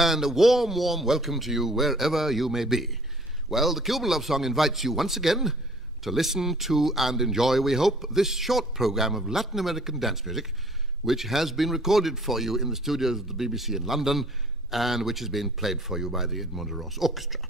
and a warm, warm welcome to you wherever you may be. Well, the Cuban Love Song invites you once again to listen to and enjoy, we hope, this short program of Latin American dance music, which has been recorded for you in the studios of the BBC in London and which has been played for you by the Edmundo Ros Orchestra.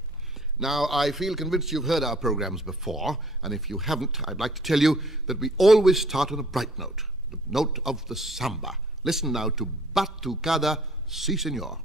Now, I feel convinced you've heard our programs before, and if you haven't, I'd like to tell you that we always start on a bright note, the note of the samba. Listen now to Batucada, Si Senor.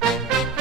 Thank you.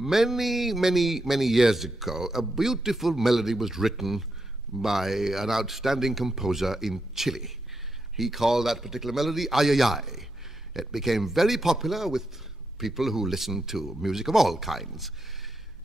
Many, many, many years ago, a beautiful melody was written by an outstanding composer in Chile. He called that particular melody Ay Ay Ay. It became very popular with people who listened to music of all kinds.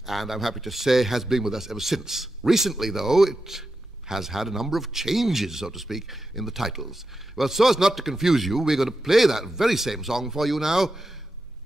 And I'm happy to say has been with us ever since. Recently, though, it has had a number of changes, so to speak, in the titles. Well, so as not to confuse you, we're going to play that very same song for you now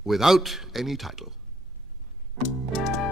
without any title. Well,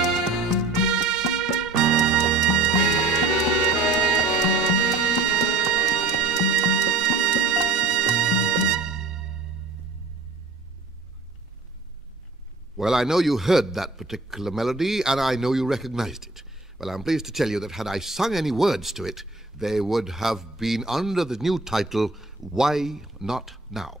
I know you heard that particular melody, and I know you recognized it. Well, I'm pleased to tell you that had I sung any words to it, they would have been under the new title, Why Not Now?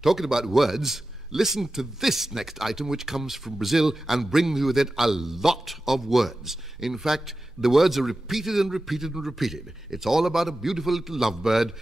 Talking about words, listen to this next item, which comes from Brazil and brings with it a lot of words. In fact, the words are repeated and repeated and repeated. It's all about a beautiful little lovebird.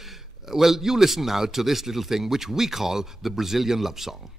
Well, you listen now to this little thing, which we call the Brazilian love song.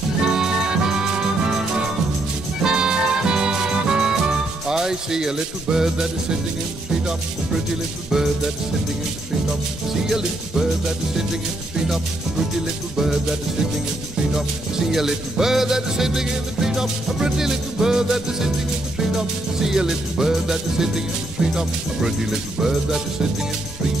See a little bird that is sitting in the treetop, a pretty little bird that is sitting in the treetop. See a little bird that is sitting in the treetop, a pretty little bird that is sitting in the treetop. See a little bird that is sitting in the treetop, a pretty little bird that is sitting in the treetop. See a little bird that is sitting in the treetop, a pretty little bird that is sitting in the treetop.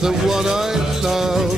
The one I love.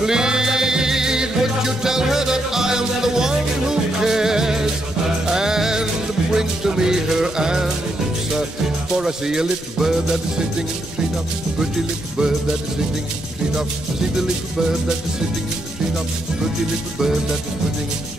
Please, would you tell her that I am the one who cares? And bring to me her answer. For I see a little bird that is sitting in the tree treetop. Pretty little bird that is sitting in the tree treetop. See the little bird that is sitting in the tree treetop. Pretty little bird that is sitting in the treetop.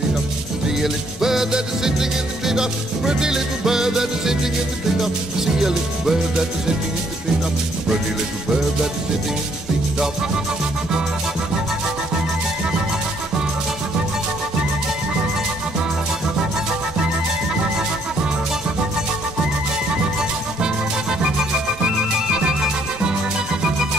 See a little bird that is sitting in the treetop. Pretty little bird that is sitting in the treetop. See a little bird that is sitting in the treetop. Pretty little bird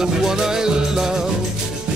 the one I love.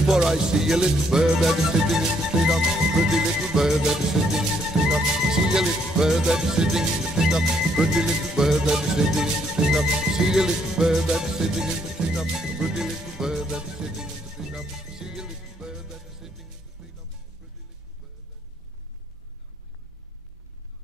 For I see a little bird that is sitting in the treetop, pretty little bird that is sitting in the treetop. See a little bird that is sitting in the treetop, pretty little bird that is sitting in the treetop. See a little bird that is sitting in the treetop, pretty little bird that is sitting in the treetop. See a little bird that is sitting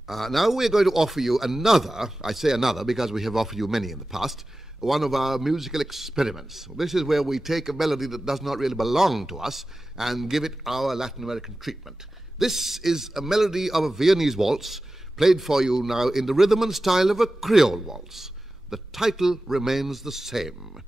uh, now we're going to offer you another, I say another because we have offered you many in the past, one of our musical experiments. This is where we take a melody that does not really belong to us and give it our Latin American treatment. This is a melody of a Viennese waltz played for you now in the rhythm and style of a Creole waltz. The title remains the same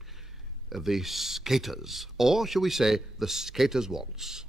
The Skaters, or shall we say, The Skaters Waltz.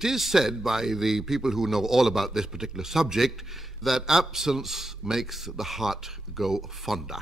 It is said by the people who know all about this particular subject that absence makes the heart go fonder.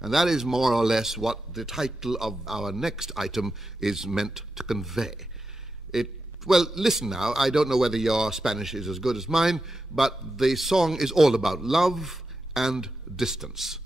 And that is more or less what the title of our next item is meant to convey. It well, listen now. I don't know whether your Spanish is as good as mine, but the song is all about love and distance.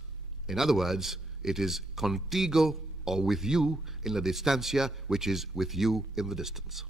In other words, it is contigo or with you in la distancia, which is with you in the distance.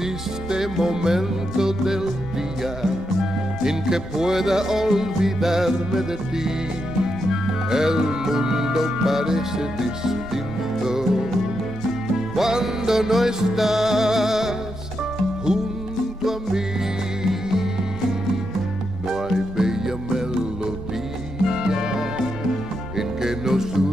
Existe momento del día en que pueda olvidarme de ti. El mundo parece distinto cuando no estás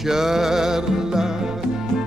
escucharla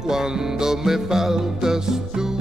cuando me faltas tú.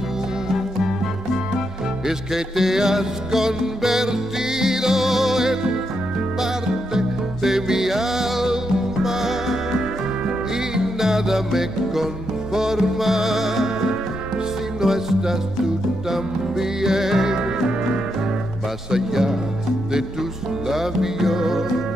Es que te has convertido en parte de mi alma y nada me conforma si no estás tú también. Más allá de tus labios,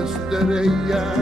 estrellas,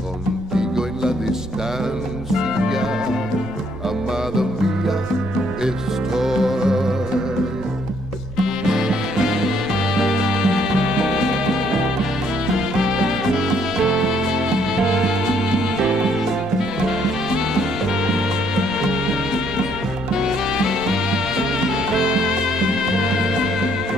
contigo en la distancia, amada mía, estoy.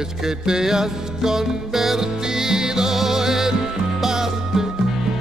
Es que te has convertido en parte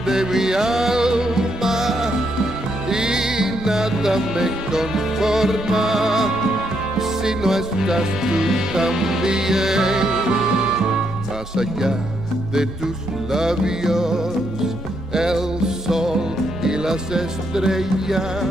de mi alma y nada me conforma si no estás tú también. Más allá de tus labios, el sol y las estrellas,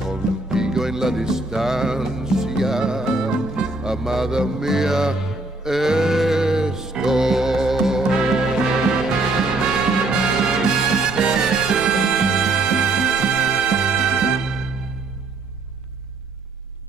contigo en la distancia amada mía.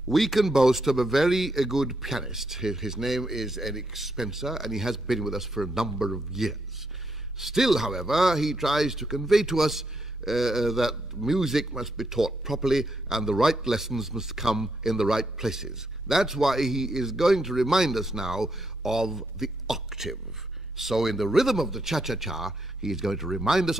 We can boast of a very good pianist. His, his name is Eric Spencer, and he has been with us for a number of years. Still, however, he tries to convey to us uh, uh, that music must be taught properly and the right lessons must come in the right places. That's why he is going to remind us now of the octave. So, in the rhythm of the cha cha cha, he is going to remind us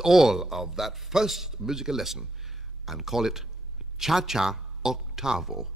all of that first musical lesson and call it cha cha octavo.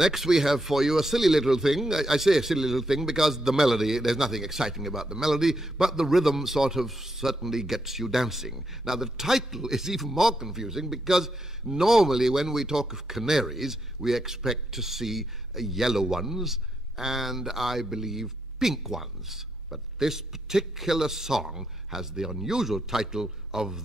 Next, we have for you a silly little thing. I, I, say a silly little thing because the melody, there's nothing exciting about the melody, but the rhythm sort of certainly gets you dancing. Now, the title is even more confusing because normally when we talk of canaries, we expect to see yellow ones and I believe pink ones. But this particular song has the unusual title of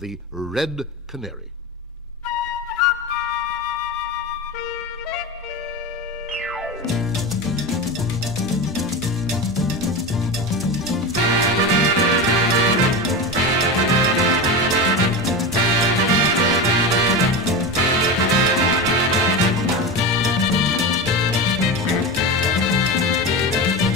the Red Canary.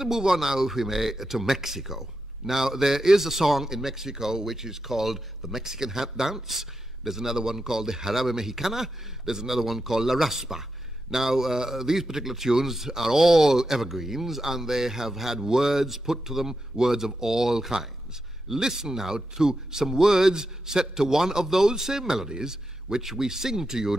To move on now, if we may, to Mexico. Now, there is a song in Mexico which is called the Mexican Hat Dance. There's another one called the Jarabe Mexicana. There's another one called La Raspa. Now, uh, these particular tunes are all evergreens and they have had words put to them, words of all kinds. Listen now to some words set to one of those same melodies, which we sing to you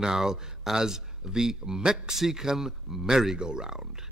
now as the Mexican Merry-Go-Round.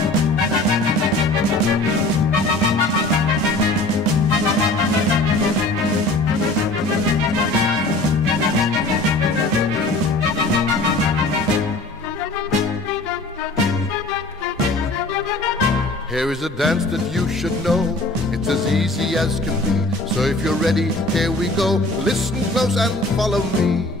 Here is a dance that you should know. It's as easy as can be. So if you're ready, here we go. Listen close and follow me.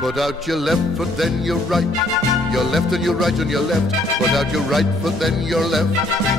Put out your left foot, then your right. Your left and your right and your left. Put out your right foot, then your left.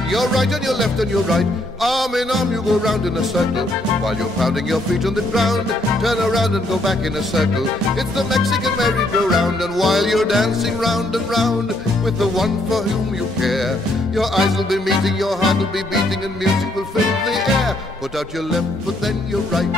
Your right and your left and your right. Arm in arm, you go round in a circle while you're pounding your feet on the ground. Turn around and go back in a circle. It's the Mexican merry-go-round, and while you're dancing round and round with the one for whom you care, your eyes will be meeting, your heart will be beating, and music will fill the air. Put out your left foot, then your right.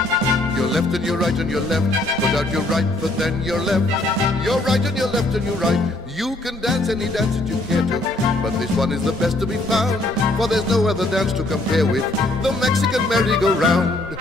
Your left and your right and your left. Put out your right foot, then your left. Your right and your left and your right. You can dance any dance that you care to, but this one is the best to be found, for there's no other dance to compare with the Mexican merry-go-round.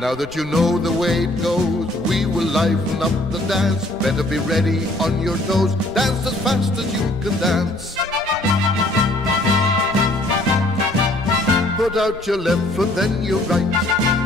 Now that you know the way it goes, we will liven up the dance. Better be ready on your toes. Dance as fast as you can dance. Put out your left foot, then your right.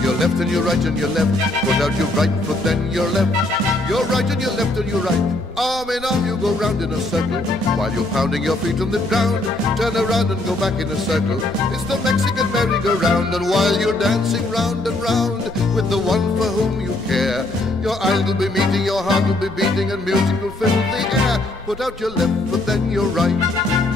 Your left and your right and your left. Put out your right foot, then your left. Your right and your left and your right. Arm in arm you go round in a circle while you're pounding your feet on the ground. Turn around and go back in a circle. It's the Mexican merry-go-round, and while you're dancing round and round with the one for whom you care, your eyes will be meeting, your heart will be beating, and music will fill the air. Put out your left foot, then your right.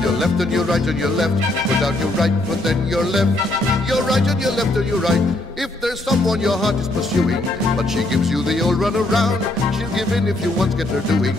Your left and your right and your left. Put your right foot, then your left. Your right and your left and your right. If there's someone your heart is pursuing, but she gives you the old run around, she'll give in if you once get her doing.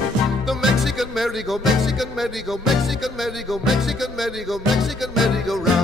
The Mexican merry-go, Mexican merry-go, Mexican merry-go, Mexican merry-go, Mexican merry-go-round.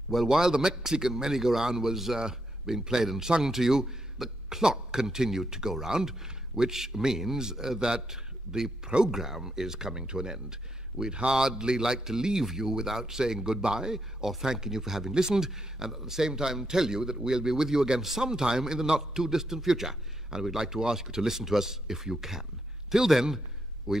Well, while the Mexican merry-go-round was uh, being played and sung to you, the clock continued to go round, which means uh, that the program is coming to an end. We'd hardly like to leave you without saying goodbye or thanking you for having listened, and at the same time tell you that we'll be with you again sometime in the not too distant future, and we'd like to ask you to listen to us if you can. Till then, we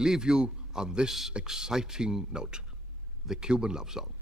leave you on this exciting note the Cuban love song.